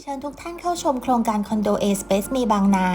เชิญทุกท่านเข้าชมโครงการคอนโด A Space มีบางนา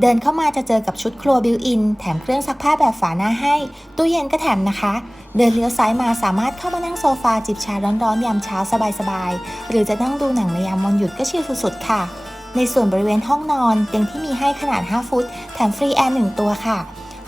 เดินเข้ามาจะเจอกับชุดครัวบิวอิน แถมเครื่องซักผ้าแบบฝาหน้าให้ ตู้เย็นก็แถมนะคะ เดินเลี้ยวซ้ายมาสามารถเข้ามานั่งโซฟาจิบชาร้อนๆ ยามเช้าสบายๆ หรือจะนั่งดูหนังในยามวันหยุดก็ชิลสุดๆ ค่ะ ในส่วนบริเวณห้องนอนเตียงที่มีให้ขนาด 5 ฟุต แถมฟรีแอร์1ตัวค่ะ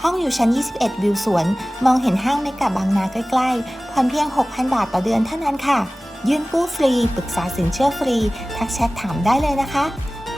ห้องอยู่ชั้น 21 วิวสวน มองเห็นห้างไม่กับบางนาใกล้ๆผ่อนเพียง 6,000 บาทต่อเดือนเท่านั้นค่ะ ยื่นกู้ฟรี ปรึกษาสินเชื่อฟรี ทักแชทถามได้เลยนะคะ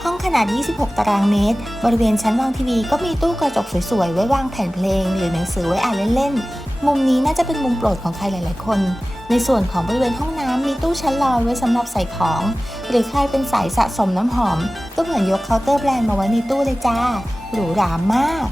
ห้องขนาด 26 ตารางเมตร บริเวณชั้นวางทีวีก็มีตู้กระจกสวยๆ ไว้วางแผ่นเพลง หรือหนังสือไว้อ่านเล่นๆ มุมนี้น่าจะเป็นมุมโปรดของใครหลายๆ คน ในส่วนของบริเวณห้องน้ำมีตู้ชั้นลอยไว้สำหรับใส่ของ หรือใครเป็นสายสะสมน้ำหอม ก็เหมือนยกเคาน์เตอร์แบรนด์มาไว้ในตู้เลยจ้าหรูหรามาก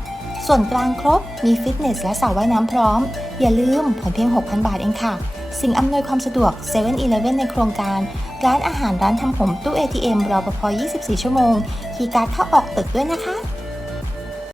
ส่วนกลางครบ มีฟิตเนสและสระว่ายน้ำพร้อม อย่าลืมผ่อนเพียง 6,000 บาทเองค่ะ สิ่งอำนวยความสะดวก7 e เ e ่ e อในโครงการ ร้านอาหารร้านทำผมตู้ ATM รอปภ 24 ชั่วโมง คีย์การ์ดเข้าออกตึกด้วยนะคะ